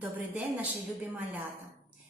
Добрий день, наші любі малята.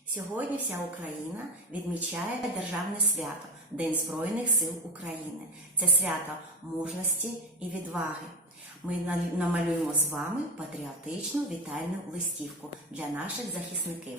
Сьогодні вся Україна відмічає державне свято День Збройних сил України. Це свято мужності і відваги. Ми намалюємо з вами патріотичну вітальну листівку для наших захисників.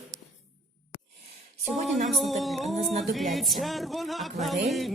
Сьогодні нам знадобляться акварель,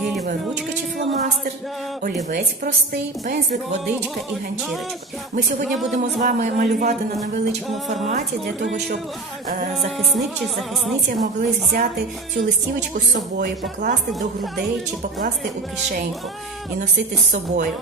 гелєва ручка чи фломастер, олівець простий, пензлик, водичка і ганчірочка. Ми сьогодні будемо з вами малювати на невеличкому форматі для того, щоб е, захисник чи захисниця могли взяти цю листівочку з собою, покласти до грудей чи покласти у кишеньку і носити з собою.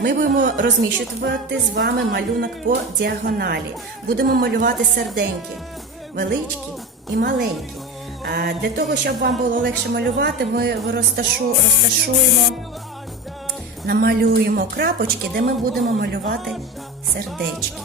Ми будемо розміщувати з вами малюнок по діагоналі. Будемо малювати серденьки величкі і маленькі. Для того, щоб вам було легше малювати, ми розташу, розташуємо, намалюємо крапочки, де ми будемо малювати сердечки.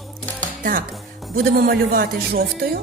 Так, будемо малювати жовтою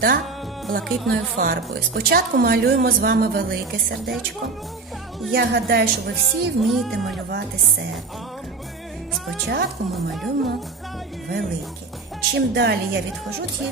та блакитною фарбою. Спочатку малюємо з вами велике сердечко. Я гадаю, що ви всі вмієте малювати серденька. Спочатку ми малюємо великі. Чим далі я відходжу, тим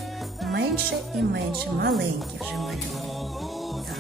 менше і менше, маленькі вже малюю. Так,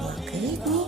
блакитні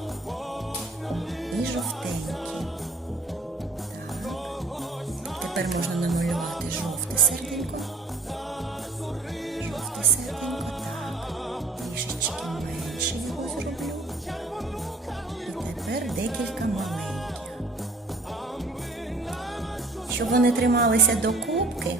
і жовтенькі. Так. Тепер можна намалювати жовте серденько. Жовте серденько, так. Трішечки менше його зроблю. І тепер декілька маленьких. Щоб вони трималися до кубки,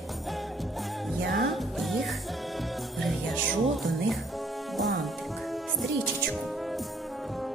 я їх прив'яжу до них бантик, стрічечку.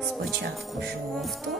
Спочатку жовту,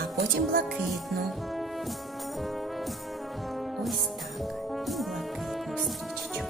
а потім блакитну. Ось так. І блакитну стрічечку.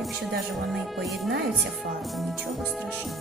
Якщо навіть вони поєднаються фарби, нічого страшного.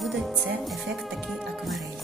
Буде це ефект такий акварелі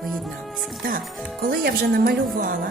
поєдналися. Так, коли я вже намалювала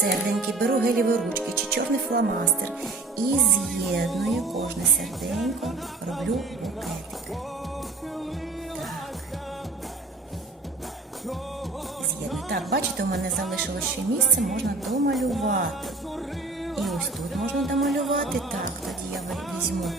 серденьки, беру гелєві ручки чи чорний фломастер і з'єдную кожне серденько, роблю букетик. Так. З'єдную. Так, бачите, у мене залишилось ще місце, можна домалювати. І ось тут можна домалювати. Так, тоді я візьму,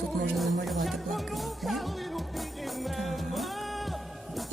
тут можна намалювати блакитне. Так.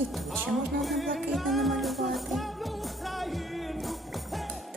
І тут ще можна одне блакитне намалювати.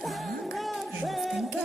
Так, жовтеньке.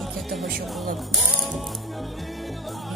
І для того, щоб було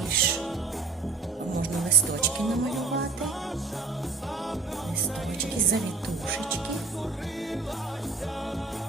більш можна листочки намалювати. Листочки, завітушечки. Так.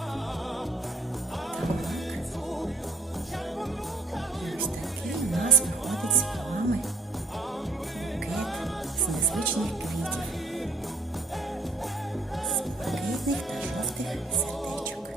Сердечок.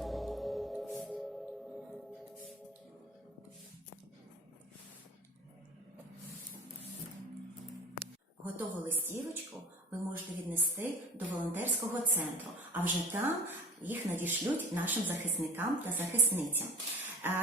Готову листівочку ви можете віднести до волонтерського центру, а вже там їх надішлють нашим захисникам та захисницям.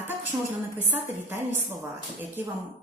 Також можна написати вітальні слова, які вам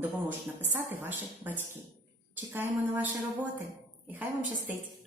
допоможуть написати ваші батьки. Чекаємо на ваші роботи і хай вам щастить!